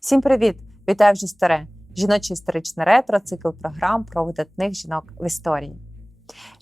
Всім привіт! Вітаю вже старе! Жіноче історичне ретро, цикл програм про видатних жінок в історії.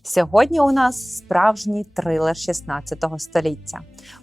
Сьогодні у нас справжній трилер 16 століття.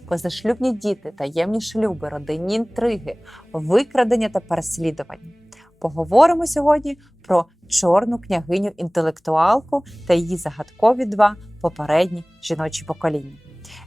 Позашлюбні діти, таємні шлюби, родинні інтриги, викрадення та переслідування. Поговоримо сьогодні про чорну княгиню інтелектуалку та її загадкові два попередні жіночі покоління.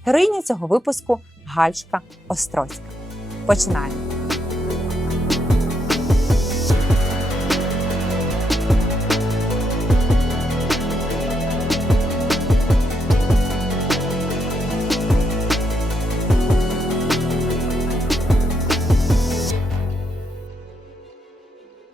Героїня цього випуску Гальшка Острозька. Починаємо.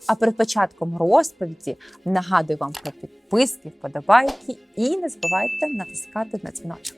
А перед початком розповіді нагадую вам про підписки, вподобайки і не забувайте натискати на дзвіночок.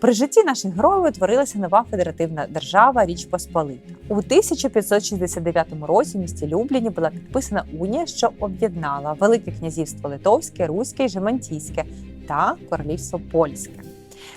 При житті наших героїв утворилася нова федеративна держава Річ Посполита. У 1569 році в місті Любліні була підписана унія, що об'єднала Велике князівство Литовське, Руське і Жемантійське та Королівство Польське.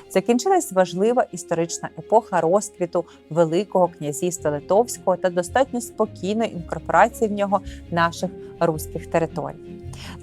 Закінчилась важлива історична епоха розквіту Великого князівства Литовського та достатньо спокійної інкорпорації в нього наших руських територій.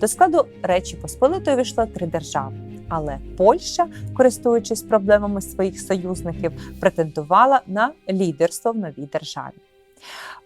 До складу Речі Посполитої війшло три держави. Але Польща, користуючись проблемами своїх союзників, претендувала на лідерство в новій державі.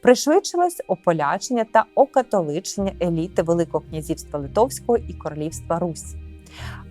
Пришвидшилось ополячення та окатоличення еліти Великого князівства Литовського і Королівства Русь.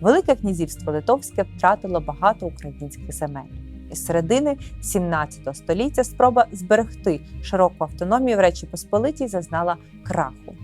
Велике князівство Литовське втратило багато українських земель. Із середини 17 століття спроба зберегти широку автономію в Речі Посполитій зазнала краху.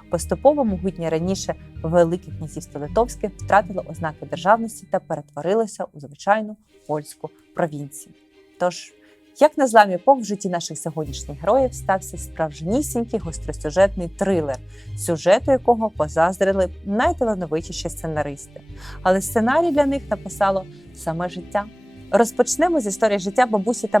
Поступово могутнє раніше Велике князівство Литовське втратило ознаки державності та перетворилося у звичайну польську провінцію. Тож, як на зламі епох в житті наших сьогоднішніх героїв стався справжнісінький гостросюжетний трилер, сюжету якого позаздрили найталановитіші сценаристи. Але сценарій для них написало саме життя. Розпочнемо з історії життя бабусі та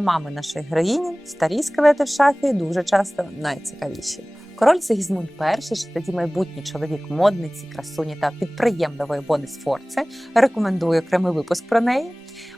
мами нашої героїні. Старі скелети в шафі дуже часто найцікавіші. Король Сигізмунд І, чи тоді майбутній чоловік модниці, красуні та підприємливої Бони Сфорце, рекомендує окремий випуск про неї.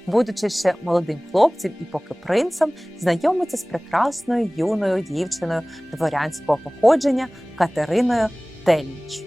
Будучи ще молодим хлопцем і поки принцем, знайомиться з прекрасною юною дівчиною дворянського походження Катериною Тельніч.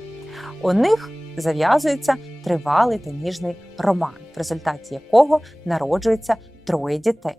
У них зав'язується тривалий та ніжний роман, в результаті якого народжується троє дітей.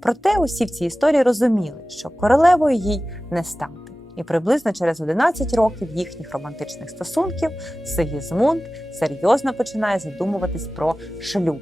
Проте усі в цій історії розуміли, що королевою їй не стати. І приблизно через 11 років їхніх романтичних стосунків Сигізмунд серйозно починає задумуватись про шлюб,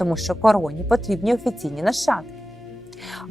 тому що короні потрібні офіційні нащадки.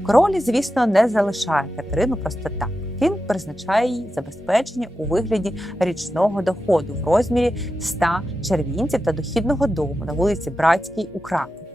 Король, звісно, не залишає Катерину просто так. Він призначає їй забезпечення у вигляді річного доходу в розмірі 100 червінців та дохідного дому на вулиці Братській у Кракові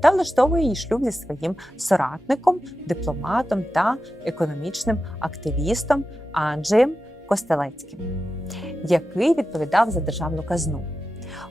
та влаштовує її шлюб зі своїм соратником, дипломатом та економічним активістом Анджеєм Костелецьким, який відповідав за державну казну.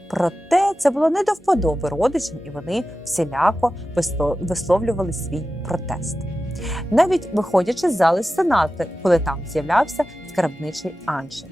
Проте це було не до вподоби родичам, і вони всіляко висловлювали свій протест. Навіть виходячи з зали сенату, коли там з'являвся скарбничий Анджей.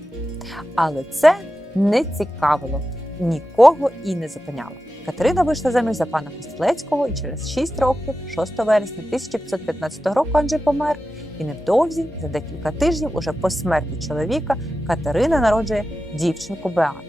Але це не цікавило нікого і не зупиняло. Катерина вийшла заміж за пана Костелецького і через 6 років, 6 вересня 1515 року, Анджей помер. І невдовзі, за декілька тижнів, уже по смерті чоловіка, Катерина народжує дівчинку Беату.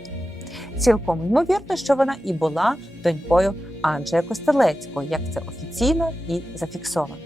Цілком ймовірно, що вона і була донькою Анджея Костелецького, як це офіційно і зафіксовано.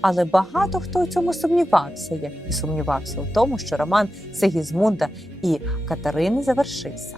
Але багато хто у цьому сумнівався, як і сумнівався у тому, що роман Сигізмунда і Катерини завершився.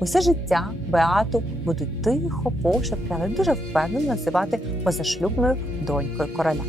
Усе життя Беату будуть тихо, пошепки, але дуже впевнено називати позашлюбною донькою короля.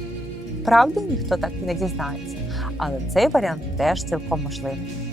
Правди ніхто так і не дізнається, але цей варіант теж цілком можливий.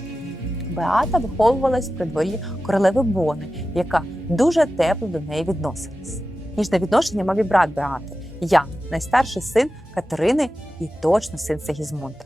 Беата виховувалась при дворі королеви Бони, яка дуже тепло до неї відносилась. Ніжне відношення мав і брат Беати Ян, найстарший син Катерини і точно син Сигізмунда.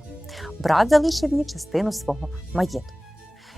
Брат залишив їй частину свого маєтку.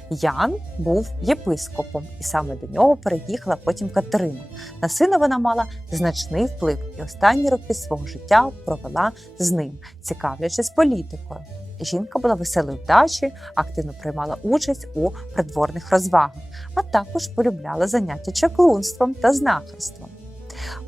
Ян був єпископом, і саме до нього переїхала потім Катерина. На сина вона мала значний вплив, і останні роки свого життя провела з ним, цікавлячись політикою. Жінка була веселою вдачі, активно приймала участь у придворних розвагах, а також полюбляла заняття чаклунством та знахарством.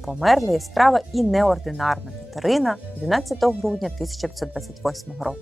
Померла яскрава і неординарна Катерина 12 грудня 1528 року.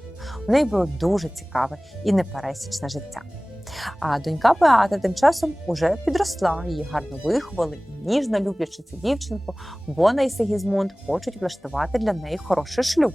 У неї було дуже цікаве і непересічне життя. А донька Беата тим часом уже підросла, її гарно виховали і ніжно люблячи цю дівчинку, Бона і Сигізмунд хочуть влаштувати для неї хороший шлюб.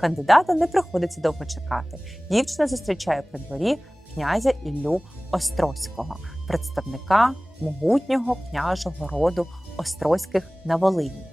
Кандидата не приходиться довго чекати. Дівчина зустрічає при дворі князя Іллю Острозького, представника могутнього княжого роду Острозьких на Волині.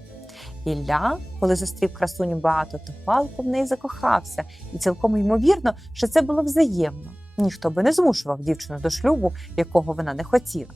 Ілля, коли зустрів красуню Беату, то палко в неї закохався, і цілком ймовірно, що це було взаємно. Ніхто би не змушував дівчину до шлюбу, якого вона не хотіла.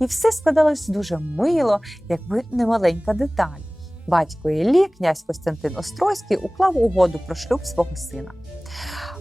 І все складалось дуже мило, якби не маленька деталь. Батько Іллі, князь Костянтин Острозький, уклав угоду про шлюб свого сина,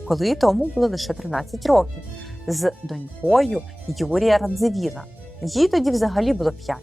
коли тому було лише 13 років, з донькою Юрія Радзивіла. Їй тоді взагалі було 5.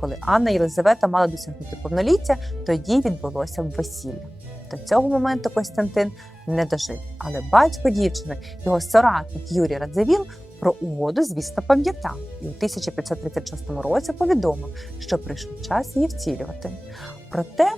Коли Анна і Єлизавета мали досягнути повноліття, тоді відбулося весілля. До цього моменту Костянтин не дожив, але батько дівчини, його соратник Юрій Радзивіл, про угоду, звісно, пам'ятав і у 1536 році повідомив, що прийшов час її втілювати. Проте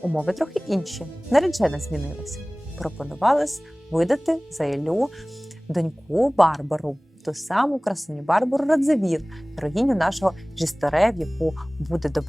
умови трохи інші. Наречена змінилася. Пропонувалось видати за Іллю доньку Барбару, ту саму красуню Барбару Радзивіл, героїню нашого Жісторе, в яку буде до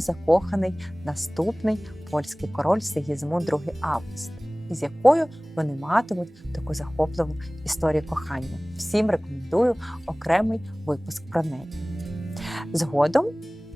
закоханий наступний польський король Сигізмунд II Август, із якою вони матимуть таку захопливу історію кохання. Всім рекомендую окремий випуск про неї. Згодом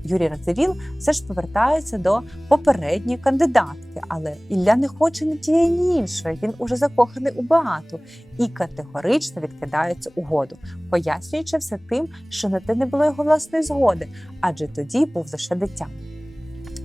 Юрій Радзивіл все ж повертається до попередньої кандидатки, але Ілля не хоче ні тієї, ні іншої. Він уже закоханий у Беату і категорично відкидає цю угоду, пояснюючи все тим, що на те не було його власної згоди, адже тоді був лише дитя.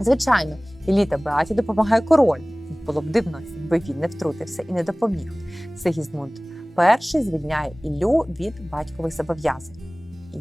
Звичайно, Іллі та Беаті допомагає король. Було б дивно, якби він не втрутився і не допоміг. Сигізмунд перший звільняє Іллю від батькових зобов'язань. І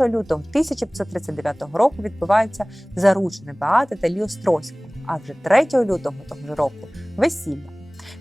1 лютого 1539 року відбувається заручений Беати та Лі Острозького, а вже 3 лютого того ж року весілля.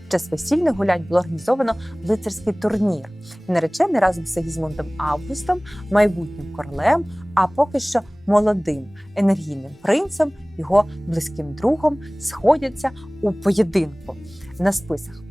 Під час весільних гулянь було організовано лицарський турнір. Наречений разом з Сигізмундом Августом, майбутнім королем, а поки що молодим енергійним принцем, його близьким другом сходяться у поєдинку на списах.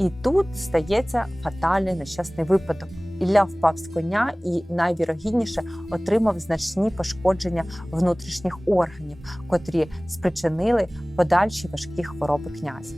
І тут стається фатальний нещасний випадок. Ілля впав з коня і найвірогідніше отримав значні пошкодження внутрішніх органів, котрі спричинили подальші важкі хвороби князя.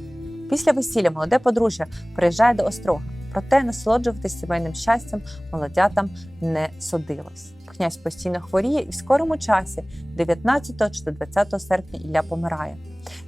Після весілля молоде подружжя приїжджає до острога, проте насолоджуватись сімейним щастям молодятам не судилось. Князь постійно хворіє і в скорому часі, 19 чи 20 серпня, Ілля помирає.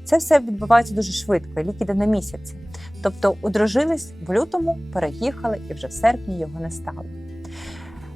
Це все відбувається дуже швидко, лік іде на місяці. Тобто одружились в лютому, переїхали і вже в серпні його не стало.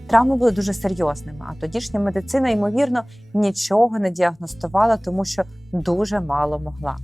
Травми були дуже серйозними, а тодішня медицина, ймовірно, нічого не діагностувала, тому що дуже мало могла.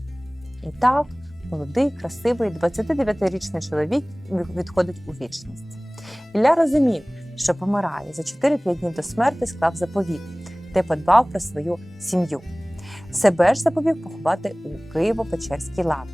І так, молодий, красивий, 29-річний чоловік відходить у вічність. Ілля розумів, що помирає за 4-5 днів до смерти склав заповіт, де подбав про свою сім'ю. Себе ж заповів поховати у Києво-Печерській лаві.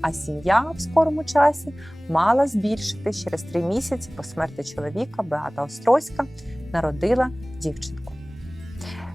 А сім'я в скорому часі мала збільшити через три місяці по смерті чоловіка Беата Острозька народила дівчинку.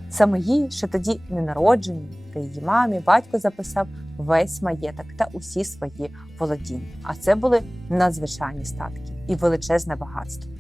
Саме їй, що тоді ненародженій, та її мамі батько записав весь маєток та усі свої володіння. А це були надзвичайні статки і величезне багатство.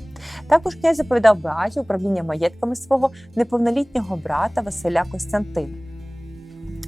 Також князь заповідав Беаті управління маєтками свого неповнолітнього брата Василя Костянтина.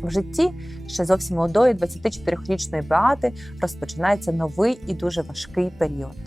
В житті ще зовсім молодої 24-річної Беати розпочинається новий і дуже важкий період,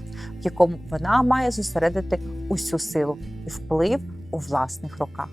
в якому вона має зосередити усю силу і вплив у власних руках.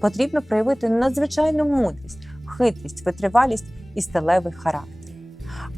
Потрібно проявити надзвичайну мудрість, хитрість, витривалість і сталевий характер.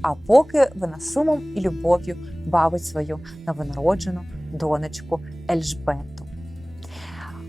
А поки вона сумом і любов'ю бавить свою новонароджену донечку Ельжбету.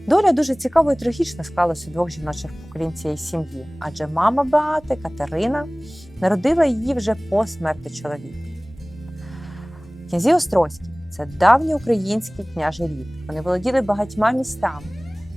Доля дуже цікаво і трагічно склалась у двох жіночих поколінь цієї сім'ї, адже мама Беати, Катерина, народила її вже по смерті чоловіка. Князі Острозькі це давній український княжий рід. Вони володіли багатьма містами,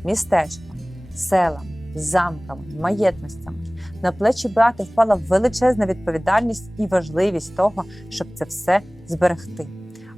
містечками, селами, замками, маєтностями. На плечі Беати впала величезна відповідальність і важливість того, щоб це все зберегти.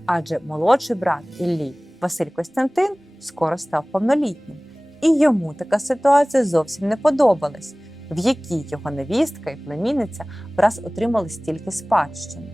Адже молодший брат Іллі Василь Костянтин скоро став повнолітнім, і йому така ситуація зовсім не подобалась. в якій його невістка і племінниця враз отримали стільки спадщини.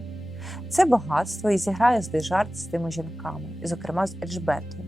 Це багатство і зіграє злий жарт з тими жінками, зокрема з Ельжбетою.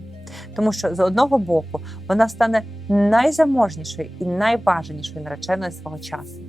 Тому що з одного боку вона стане найзаможнішою і найбажанішою нареченою свого часу.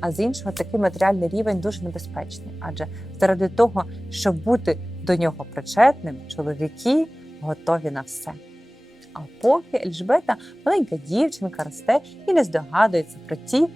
А з іншого, такий матеріальний рівень дуже небезпечний, адже заради того, щоб бути до нього причетним, чоловіки готові на все. А поки Ельжбета, маленька дівчинка, росте і не здогадується про ті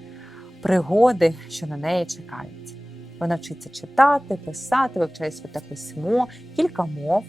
пригоди, що на неї чекають. Вона вчиться читати, писати, вивчає святе письмо, кілька мов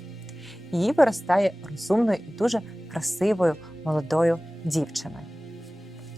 і виростає розумною і дуже красивою молодою дівчиною.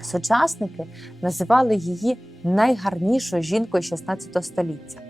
Сучасники називали її найгарнішою жінкою 16 століття.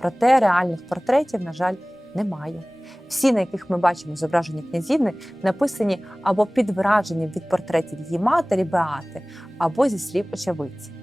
Проте реальних портретів, на жаль, немає. Всі, на яких ми бачимо зображені князівни, написані або під враженням від портретів її матері Беати, або зі слів очевидців.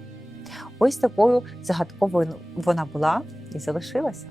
Ось такою загадковою вона була і залишилася.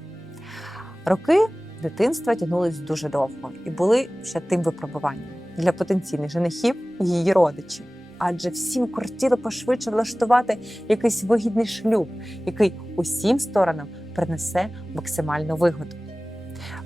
Роки дитинства тягнулись дуже довго і були ще тим випробуванням для потенційних женихів і її родичів. Адже всім кортіло пошвидше влаштувати якийсь вигідний шлюб, який усім сторонам принесе максимальну вигоду.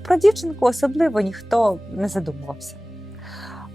Про дівчинку особливо ніхто не задумувався.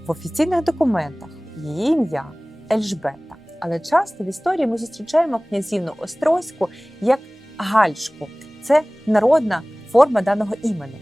В офіційних документах її ім'я Ельжбета, але часто в історії ми зустрічаємо князівну Острозьку як Гальшку. Це народна форма даного імені,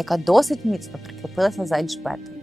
яка досить міцно прикріпилася за Ельжбетою.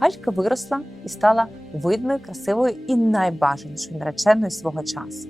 Галька виросла і стала видною, красивою і найбажанішою нареченою свого часу.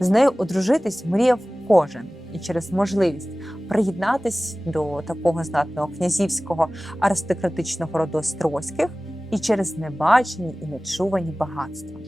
З нею одружитись мріяв кожен і через можливість приєднатись до такого знатного князівського аристократичного роду Острозьких і через небачені і нечувані багатства.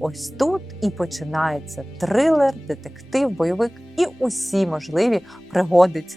Ось тут і починається трилер, детектив, бойовик і усі можливі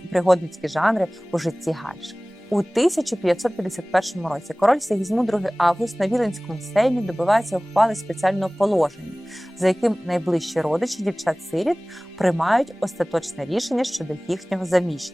пригодницькі жанри у житті Гальшки. У 1551 році король Сигізмунд II Август на Віленському сеймі добивається ухвали спеціального положення, за яким найближчі родичі дівчат-сиріт приймають остаточне рішення щодо їхнього заміжжя.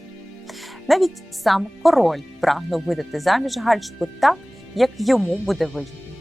Навіть сам король прагнув видати заміж Гальшку так, як йому буде вигідно.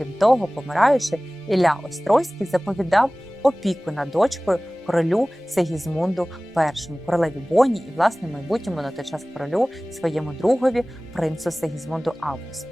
Крім того, помираючи, Ілля Острозький заповідав опіку над дочкою королю Сигізмунду І, королеві Боні і власне майбутньому на той час королю своєму другові, принцу Сигізмунду Августу.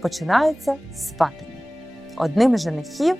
Починається сватання. Одним із женихів,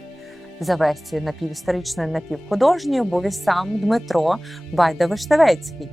за версією напівісторичною напівхудожньою, був і сам Дмитро Байда-Вишневецький,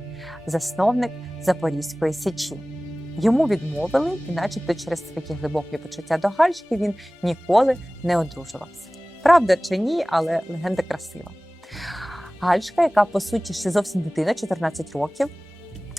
засновник Запорізької січі. Йому відмовили, і, начебто, через свої глибокі почуття до Гальшки він ніколи не одружувався. Правда чи ні, але легенда красива. Гальшка, яка по суті ще зовсім дитина, 14 років,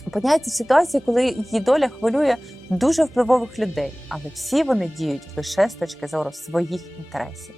опиняється в ситуації, коли її доля хвилює дуже впливових людей, але всі вони діють лише з точки зору своїх інтересів.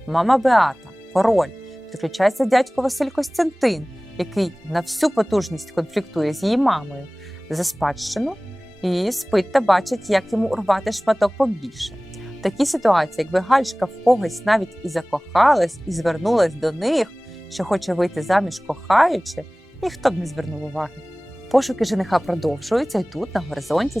Мама Беата, король, підключається дядько Василь Костянтин, який на всю потужність конфліктує з її мамою за спадщину і спить та бачить, як йому урвати шматок побільше. В такій ситуації, якби Гальшка в когось навіть і закохалась, і звернулась до них, що хоче вийти заміж кохаючи, ніхто б не звернув уваги. Пошуки жениха продовжуються, і тут на горизонті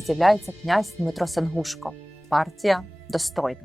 з'являється князь Дмитро Сангушко. Партія достойна.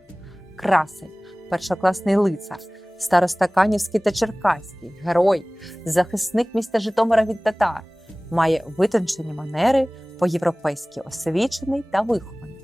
Красень, першокласний лицар, староста Канівський та Черкаський, герой, захисник міста Житомира від татар, має витончені манери, по-європейськи освічений та вихований.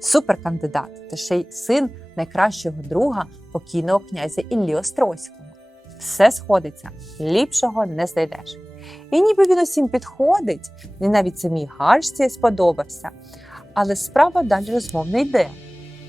Суперкандидат та ще й син найкращого друга покійного князя Іллі Острозького. Все сходиться, ліпшого не знайдеш. І ніби він усім підходить, і навіть самій Гальшці сподобався. Але справа далі розмов не йде.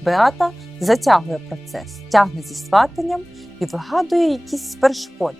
Беата затягує процес, тягне зі сватанням і вигадує якісь перешкоди.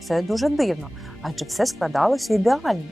Це дуже дивно, адже все складалося ідеально.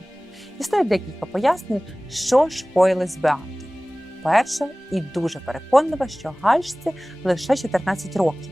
Існує декілька пояснень, що ж коїли з. Перше і дуже переконливе, що Гальшці лише 14 років.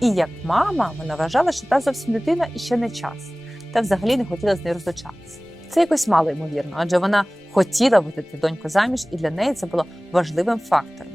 І як мама, вона вважала, що та зовсім дитина і ще не час, та взагалі не хотіла з нею розлучатися. Це якось мало ймовірно, адже вона хотіла видати доньку заміж, і для неї це було важливим фактором.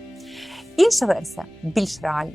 Інша версія більш реальна.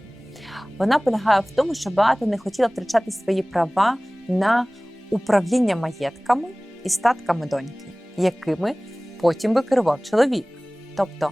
Вона полягає в тому, що Беата не хотіла втрачати свої права на управління маєтками і статками доньки, якими потім би керував чоловік. Тобто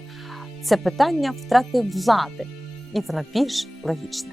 це питання втрати влади, і воно більш логічне.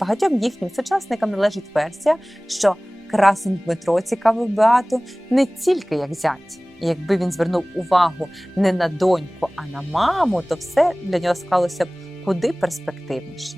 Багатьом їхнім сучасникам належить версія, що красень Дмитро цікавив Беату не тільки як зять. І якби він звернув увагу не на доньку, а на маму, то все для нього склалося б куди перспективніше.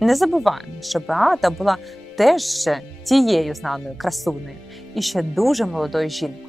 Не забуваємо, що Беата була теж тією знаною красунею і ще дуже молодою жінкою.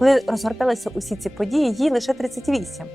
Коли розгорталися усі ці події, їй лише 38.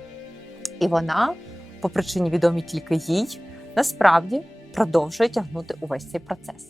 І вона, по причині відомій тільки їй, насправді продовжує тягнути увесь цей процес.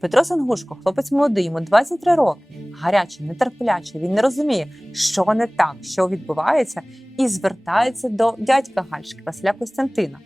Дмитро Сангушко, хлопець молодий, йому 23 роки, гарячий, нетерплячий. Він не розуміє, що не так, що відбувається, і звертається до дядька Гальшки Василя Костянтина.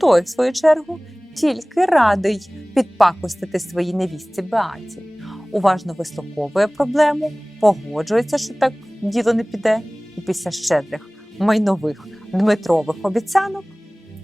Той, в свою чергу, тільки радий підпакостити своїй невістці Беаті. Уважно вислуховує проблему, погоджується, що так діло не піде, і після щедрих майнових Дмитрових обіцянок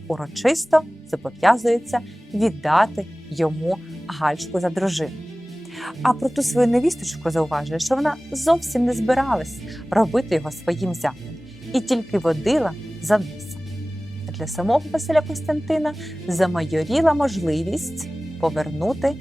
урочисто зобов'язується віддати йому гальшку за дружину. А про ту свою невісточку зауважує, що вона зовсім не збиралась робити його своїм зятем і тільки водила за носом. Для самого Василя Костянтина замайоріла можливість повернути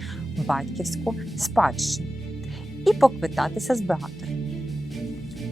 батьківську спадщину і поквитатися з Беатою.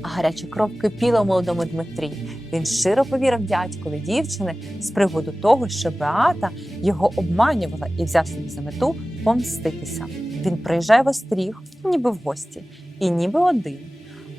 А гаряча кров кипіла у молодому Дмитрі. Він щиро повірив дядькові дівчини з приводу того, що Беата його обманювала і взяв собі за мету помститися. Він приїжджає в Остріг, ніби в гості, і ніби один.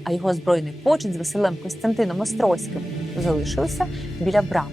А його збройний почет з Василем Костянтином Острозьким залишився біля брами.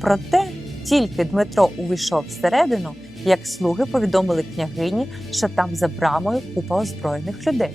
Проте тільки Дмитро увійшов всередину, як слуги повідомили княгині, що там за брамою купа озброєних людей.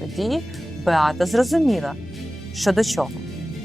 Тоді Беата зрозуміла, що до чого.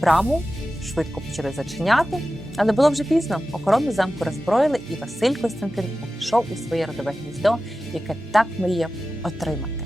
Браму швидко почали зачиняти, але було вже пізно. Охорону замку роззброїли, і Василь Костянтин увійшов у своє родове гніздо, яке так мріяв отримати.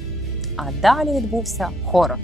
А далі відбувся хорор,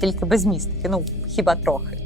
тільки без містики, ну хіба трохи.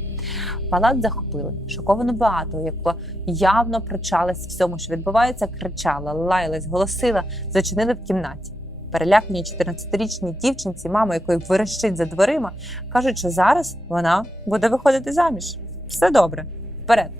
Палац захопили шоковану Беату, яка явно причалась всьому, що відбувається, кричала, лаялась, голосила, зачинили в кімнаті. Перелякані 14-річній дівчинці, мама якої верещить за дверима, кажуть, що зараз вона буде виходити заміж. Все добре, вперед.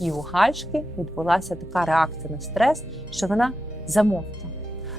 І у Гальшки відбулася така реакція на стрес, що вона замовкла.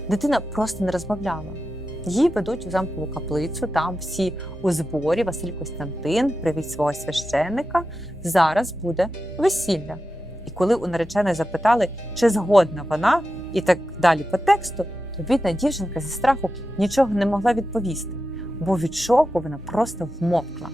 Дитина просто не розмовляла. Її ведуть у замкову каплицю, там всі у зборі. Василь Костянтин привіть свого священника. Зараз буде весілля. І коли у нареченої запитали, чи згодна вона, і так далі по тексту, то бідна дівчинка зі страху нічого не могла відповісти, бо від шоку вона просто вмовкла.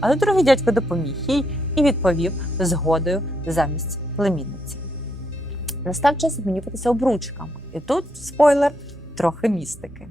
Але другий дядько допоміг їй і відповів згодою замість племінниці. Настав час обмінюватися обручками. І тут спойлер трохи містики.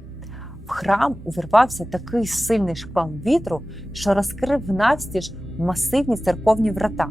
В храм увірвався такий сильний шквал вітру, що розкрив навстіж масивні церковні врата.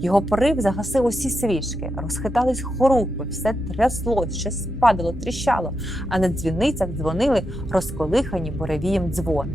Його порив загасив усі свічки, розхитались хорупи, все тряслось, ще спадало, тріщало, а на дзвіницях дзвонили розколихані буревієм дзвони.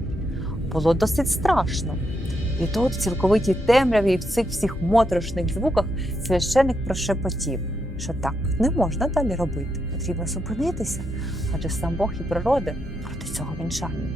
Було досить страшно. І тут, в цілковитій темряві і в цих всіх моторошних звуках, священик прошепотів, що так не можна далі робити. Потрібно зупинитися, адже сам Бог і природа проти цього вінчання.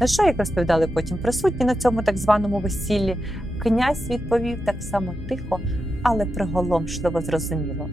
На що, як розповідали потім присутні на цьому так званому весіллі, князь відповів так само тихо, але приголомшливо зрозуміло.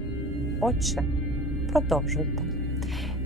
Отче, продовжуйте.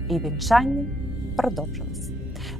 І вінчання продовжилось.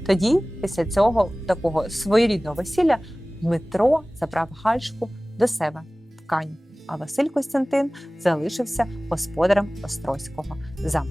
Тоді, після цього такого своєрідного весілля, Дмитро забрав Гальшку до себе в Кані, а Василь Костянтин залишився господарем Острозького замку.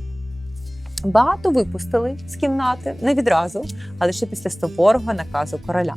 Багато випустили з кімнати не відразу, а лише після суворого наказу короля.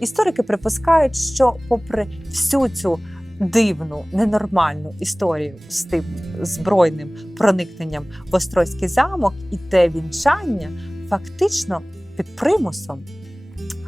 Історики припускають, що, попри всю цю дивну, ненормальну історію з тим збройним проникненням в Острозький замок і те вінчання, фактично під примусом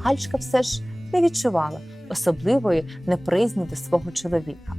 Гальшка все ж не відчувала особливої непризні до свого чоловіка.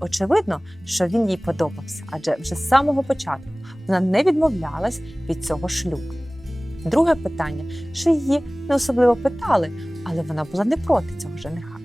Очевидно, що він їй подобався, адже вже з самого початку вона не відмовлялась від цього шлюбу. Друге питання, що її не особливо питали, але вона була не проти цього жениха.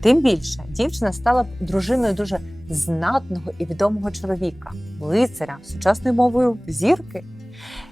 Тим більше дівчина стала б дружиною дуже знатного і відомого чоловіка, лицаря, сучасною мовою зірки.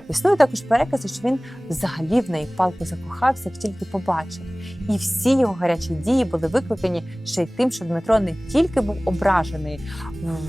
Існує також перекази, що він взагалі в неї палку закохався, як тільки побачив. І всі його гарячі дії були викликані ще й тим, що Дмитро не тільки був ображений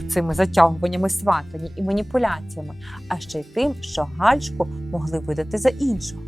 цими затягуваннями сватані і маніпуляціями, а ще й тим, що Гальшку могли видати за іншого.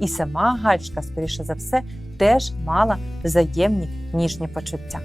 І сама Гальшка, скоріше за все, теж мала взаємні ніжні почуття.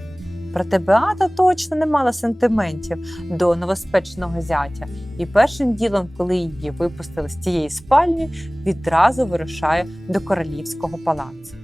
Проте Беата точно не мала сентиментів до новоспеченого зятя, і першим ділом, коли її випустили з тієї спальні, відразу вирушає до королівського палацу.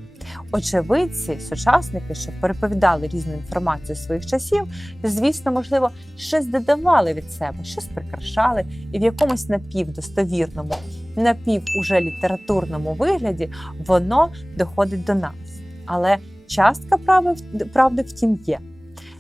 Очевидці, сучасники, що переповідали різну інформацію своїх часів, звісно, можливо, щось додавали від себе, щось прикрашали, і в якомусь напівдостовірному, напів уже літературному вигляді воно доходить до нас. Але частка правди, правди втім є.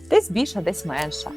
Десь більша, десь менша.